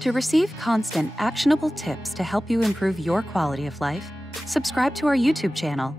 To receive constant, actionable tips to help you improve your quality of life, subscribe to our YouTube channel.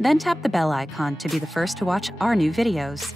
Then tap the bell icon to be the first to watch our new videos.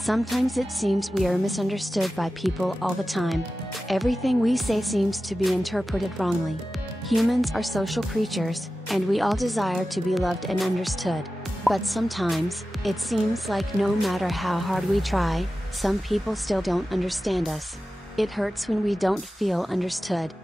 Sometimes it seems we are misunderstood by people all the time. Everything we say seems to be interpreted wrongly. Humans are social creatures, and we all desire to be loved and understood. But sometimes, it seems like no matter how hard we try, some people still don't understand us. It hurts when we don't feel understood.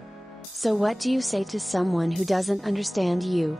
So, what do you say to someone who doesn't understand you?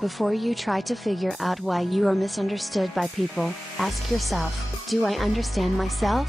Before you try to figure out why you are misunderstood by people, ask yourself Do I understand myself?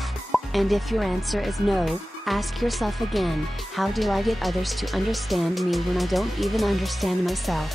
And if your answer is no, ask yourself again How do I get others to understand me when I don't even understand myself?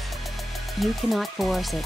You cannot force it.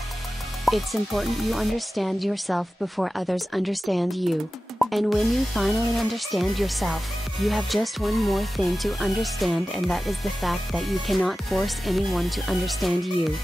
It's important you understand yourself before others understand you. And when you finally understand yourself, you have just one more thing to understand, and that is the fact that you cannot force anyone to understand you.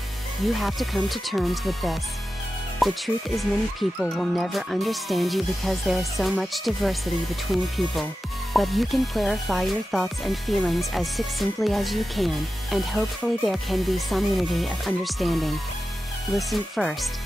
You have to come to terms with this. The truth is, many people will never understand you because there is so much diversity between people. But you can clarify your thoughts and feelings as succinctly as you can, and hopefully there can be some unity of understanding. Listen first.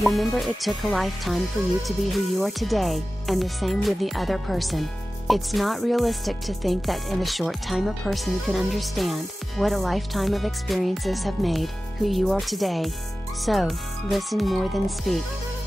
Remember it took a lifetime for you to be who you are today, and the same with the other person. It's not realistic to think that in a short time a person can understand what a lifetime of experiences have made who you are today. So, listen more than speak.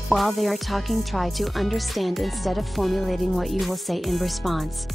While they are talking, try to understand instead of formulating what you will say in response.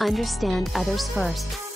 Understand others first.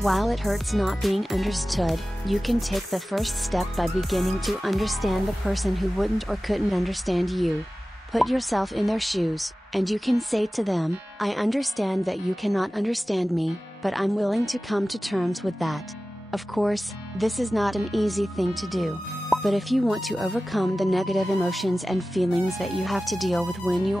While it hurts not being understood, you can take the first step by beginning to understand the person who wouldn't or couldn't understand you. Put yourself in their shoes, and you can say to them, I understand that you cannot understand me, but I'm willing to come to terms with that. Of course, this is not an easy thing to do. But if you want to overcome the negative emotions and feelings that you have to deal with when you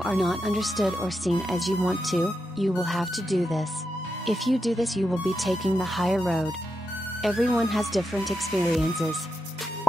are not understood or seen as you want to, you will have to do this. If you do this, you will be taking the higher road. Everyone has different experiences.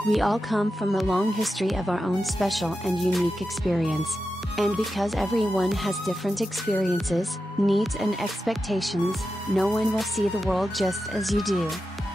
We all come from a long history of our own special and unique experience. And because everyone has different experiences, needs, and expectations, no one will see the world just as you do.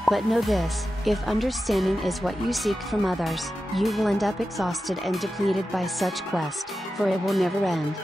But know this if understanding is what you seek from others, you will end up exhausted and depleted by such quest, for it will never end.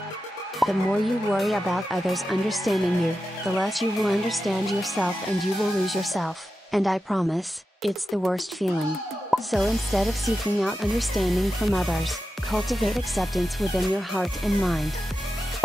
The more you worry about others understanding you, the less you will understand yourself and you will lose yourself, and I promise, it's the worst feeling. So instead of seeking out understanding from others, cultivate acceptance within your heart and mind.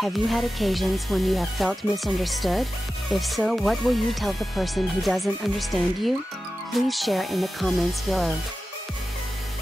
Have you had occasions when you have felt misunderstood? If so, what will you tell the person who doesn't understand you? Please share in the comments below.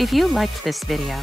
If you liked this video,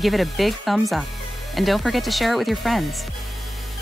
give it a big thumbs up, and don't forget to share it with your friends.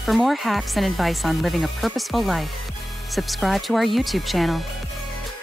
For more hacks and advice on living a purposeful life, subscribe to our YouTube channel.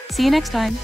See you next time.